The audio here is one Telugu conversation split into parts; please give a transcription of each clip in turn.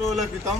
రోజుల క్రితం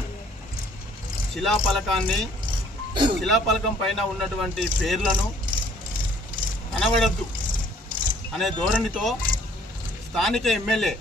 శిలాఫలకాన్ని శిలాఫలకం పైన ఉన్నటువంటి పేర్లను కనబడద్దు అనే ధోరణితో స్థానిక ఎమ్మెల్యే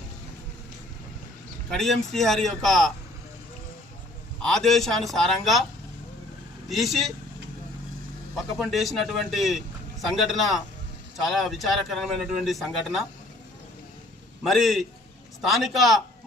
కడియం శ్రీహరి యొక్క ఆదేశానుసారంగా తీసి పక్కపంట వేసినటువంటి సంఘటన చాలా విచారకరమైనటువంటి సంఘటన. మరి స్థానిక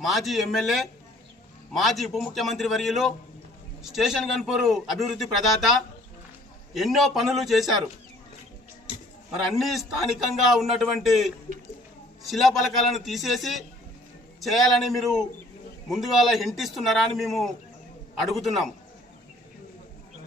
మాజీ ఎమ్మెల్యే మాజీ ఉప ముఖ్యమంత్రి వర్యులు స్టేషన్ గన్పూరు అభివృద్ధి ప్రదాత ఎన్నో పనులు చేశారు. మరి అన్ని స్థానికంగా ఉన్నటువంటి శిలాఫలకాలను తీసేసి చేయాలని మీరు ముందుగా హింటిస్తున్నారా అని మేము అడుగుతున్నాము.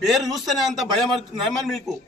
పేరు చూస్తేనే అంత భయం నయమని మీకు?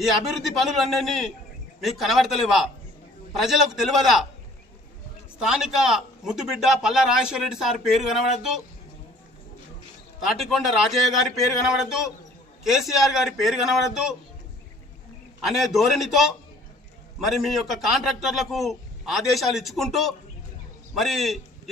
ఈ అభివృద్ధి పనులన్నీ మీకు కనబడతలేవా? ప్రజలకు తెలియదా? స్థానిక ముద్దుబిడ్డ పల్ల రాజేశ్వరరెడ్డి సార్ పేరు కనబడద్దు. తాటికొండ రాజయ్య గారి పేరు కనబడద్దు. కేసీఆర్ గారి పేరు కనబడద్దు. అనే ధోరణితో మరి మీ యొక్క కాంట్రాక్టర్లకు ఆదేశాలు ఇచ్చుకుంటూ మరి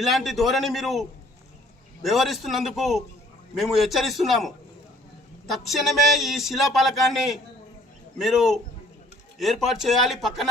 ఇలాంటి ధోరణి మీరు వ్యవహరిస్తున్నందుకు మేము హెచ్చరిస్తున్నాము. తక్షణమే ఈ శిలాఫలకాన్ని మీరు ఏర్పాటు చేయాలి పక్కన.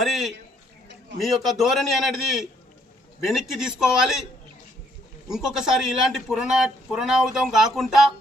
మరి మీ యొక్క ధోరణి అనేది వెనక్కి తీసుకోవాలి. ఇంకొకసారి ఇలాంటి పురనా పునరావృతం కాకుండా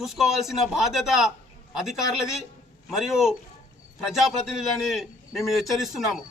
చూసుకోవాల్సిన బాధ్యత అధికారులది మరియు ప్రజాప్రతినిధులని మేము హెచ్చరిస్తున్నాము.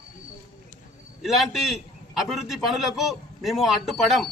ఇలాంటి అభివృద్ధి పనులకు మేము అడ్డుపడం.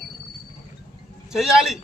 చేయాలి.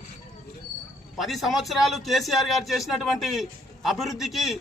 పది సంవత్సరాలు కేసీఆర్ గారు చేసినటువంటి అభివృద్ధికి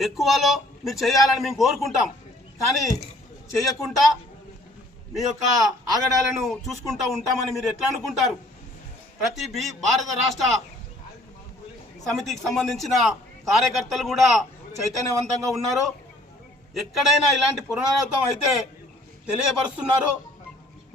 ఎక్కువలో మీరు చేయాలని మేము కోరుకుంటాం. కానీ చేయకుండా మీ యొక్క ఆగడాలను చూసుకుంటూ ఉంటామని మీరు ఎట్లా అనుకుంటారు? ప్రతి బీ భారత రాష్ట్ర సమితికి సంబంధించిన కార్యకర్తలు కూడా చైతన్యవంతంగా ఉన్నారు ఎక్కడైనా ఇలాంటి పునరావృతం అయితే తెలియపరుస్తున్నారు.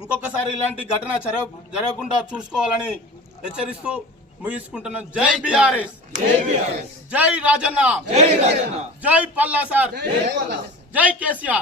ఇంకొకసారి ఇలాంటి ఘటన జరగ జరగకుండా చూసుకోవాలని హెచ్చరిస్తూ ముగించుకుంటున్నాం జై బీఆర్ఎస్. జై రాజన్న. జై పల్లా సార్. జై కేసీఆర్.